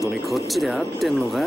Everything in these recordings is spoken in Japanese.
当にこっちで合ってんのか？うん？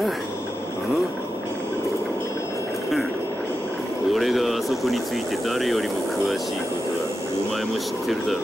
俺があそこについて誰よりも詳しいことはお前も知ってるだろう。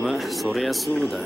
まあそりゃそうだ。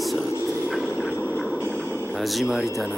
さて始まりだな。